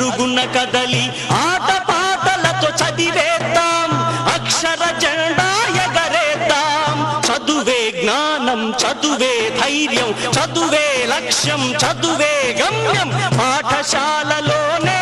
వదలి పరుగున కదలి ఆట పాటలతో చదివేద్దాం. అక్షర జెండా ఎగరేద్దాం. చదువే జ్ఞానం చదువే ధైర్యం చదువే లక్ష్యం చదువే గమ్యం. పాఠశాలలోనే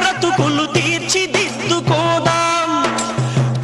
బ్రతుకులు తీర్చిదిద్దుకోదాం.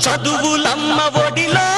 చదువులమ్మ ఒడిలో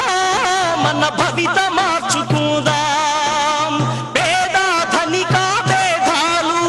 మన భవిత మార్చుకుందాం. పేద ధనిక భేదాలు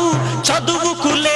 చదువుకులే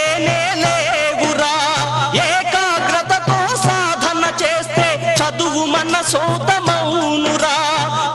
సోతమౌనురా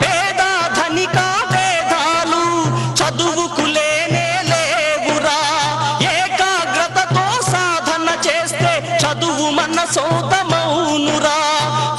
పేద ధనిక భేదాలు చదువుకు లేనే లేవురా. ఏకాగ్రతతో సాధన చేస్తే చదువు మన సోతమౌనురా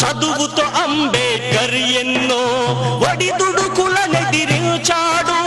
చదువుతో అంబేద్కర్ ఎన్నో ఒడిదుడుకుల నెదిరించాడు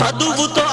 చదువుతో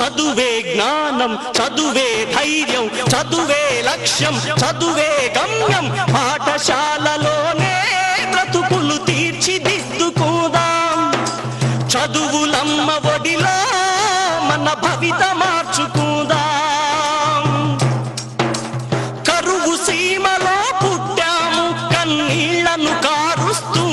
చదువే జ్ఞానం చదువే ధైర్యం చదువే లక్ష్యం చదువే గమ్యం.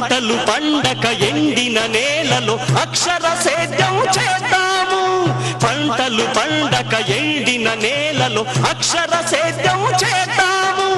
పంటలు పండక ఎండిన నేలలో అక్షర సేద్యం చేద్దాము. పంటలు పండక ఎండిన నేలలో అక్షర సేద్యం చేద్దాము.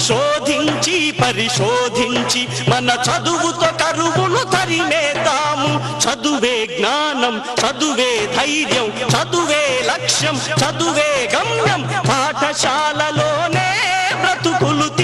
శోధించి పరిశోధించి మన చదువుతో కరువును తరిమేద్దాము. చదువే జ్ఞానం చదువే ధైర్యం చదువే లక్ష్యం చదువే గమ్యం. పాఠశాలలోనే బ్రతుకులు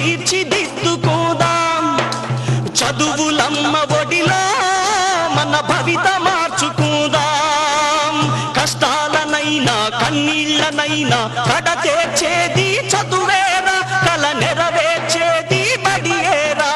కష్టాలనైనా కన్నీళ్ళనైనా కడ చేర్చేది చదువేరా కల నెరవేర్చేది బడియేరా.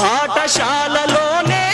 పాఠశాలలోనే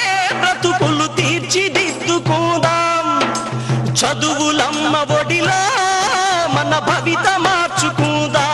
బ్రతుకులు తీర్చిదిద్దుకుందాం. చదువులమ్మ ఒడిలో మన భవిత మార్చుకుందాం.